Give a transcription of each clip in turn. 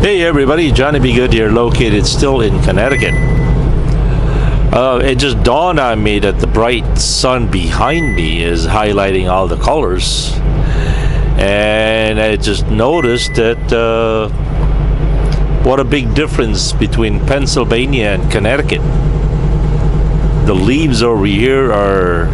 Hey everybody, Johnny B. Good here, located still in Connecticut. Uh, it just dawned on me that the bright sun behind me is highlighting all the colors. And I just noticed that uh, what a big difference between Pennsylvania and Connecticut. The leaves over here are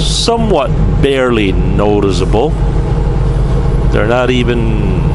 somewhat barely noticeable. They're not even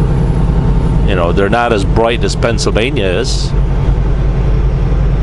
you know, they're not as bright as Pennsylvania is.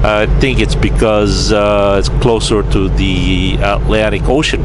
I think it's because uh, it's closer to the Atlantic Ocean.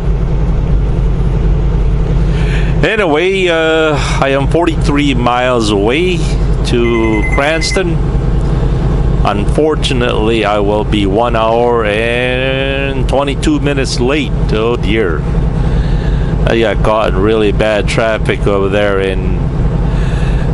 Anyway, uh, I am 43 miles away to Cranston. Unfortunately, I will be one hour and 22 minutes late. Oh dear. I got caught in really bad traffic over there in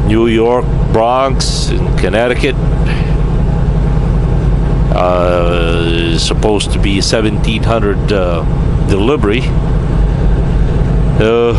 New York, Bronx, and Connecticut. Uh, supposed to be 1700 uh, delivery. Uh,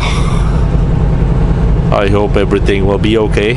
I hope everything will be okay.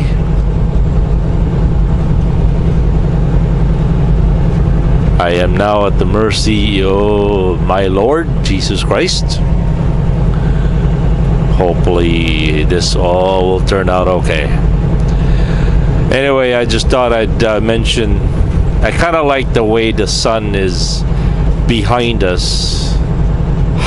I am now at the mercy of my Lord Jesus Christ. Hopefully, this all will turn out okay. Anyway, I just thought I'd uh, mention. I kind of like the way the sun is behind us,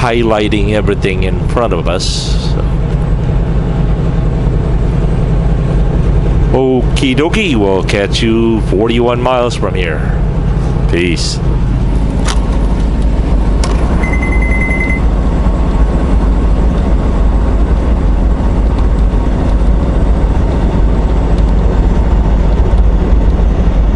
highlighting everything in front of us. Okie dokie, we'll catch you 41 miles from here. Peace.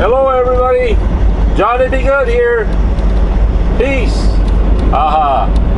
Hello, everybody. Johnny B. Good here. Peace. Aha.